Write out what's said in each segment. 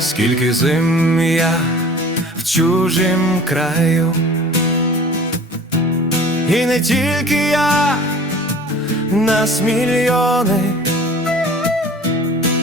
Скільки зим я в чужім краю, і не тільки я, нас мільйони,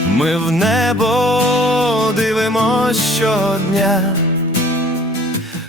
ми в небо дивимось щодня,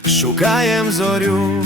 шукаєм зорю,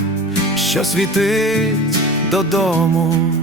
що світить додому,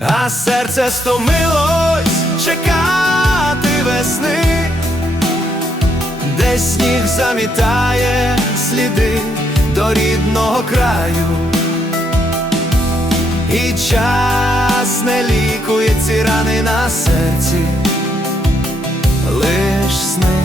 а серце стомилось сніг замітає сліди до рідного краю, і час не лікує ці рани на серці, лиш сни,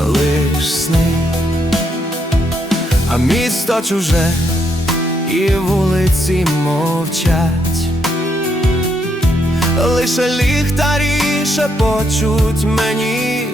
лиш сни, а місто чуже і вулиці мовчать. Лише ліхтарі шепочуть мені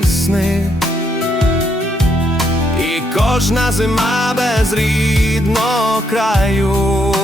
кожна зима без рідного краю.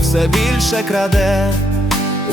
Все більше краде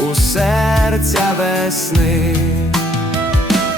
у серця весни,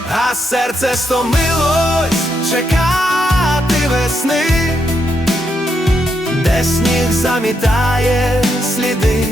а серце стомилось чекати весни, де сніг замітає сліди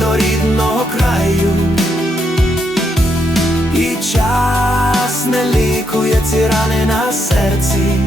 до рідного краю. І час не лікує ці рани на серці,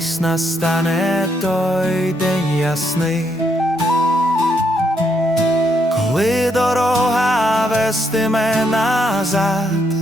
колись настане той день ясний, коли дорога вестиме назад.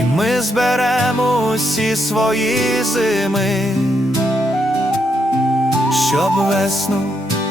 І ми зберемо усі свої зими щоб весну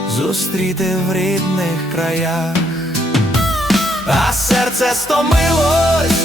зустріти в рідних краях, а серце стомилось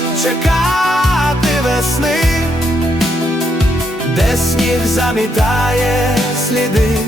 де сніг замітає сліди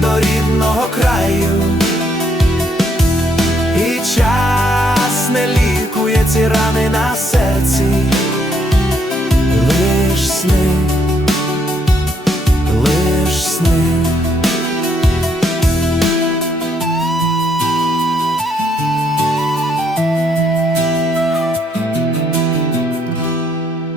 до рідного краю.